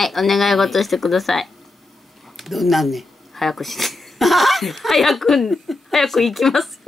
はいお願い事してください。どんなんねん。早くして早く早く行きます。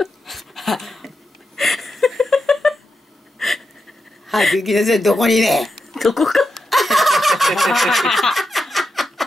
早く行きなさいどこにねどこか。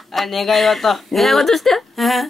あ願い事。願い事して。あ？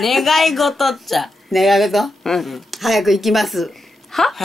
願い事っちゃ。願い事？うん。早く行きます。は？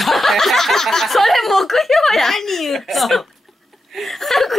それ目標や。何言うと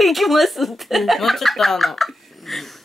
行きますって。もうちょっとあの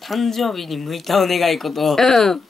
誕生日に向いたお願い事を。うん。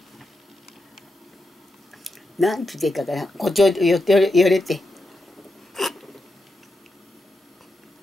なんつってかからこっちを寄って寄れて。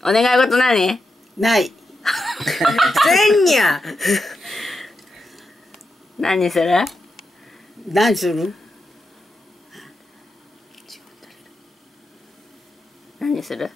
お願い事何ない。せんにゃ。何する？何する？何する？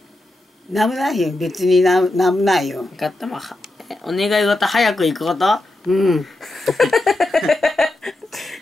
なんもないよ。別になんなんもないよ。分かった。もんはえお願い事早く行くこと？うん。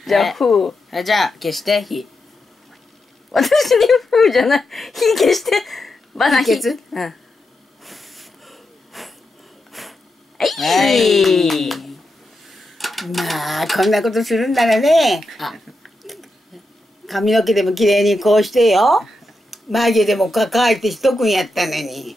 じゃあえふうあじゃあ消して火。私にふうじゃない。火消して。バナ火消す？うん。はい。まあこんなことするんならね。あ。髪の毛でも綺麗にこうしてよ眉毛でもかかえてしとくんやったのに。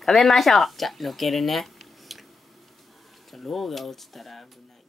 食べましょう。じゃあのけるね。ローが落ちたら危ない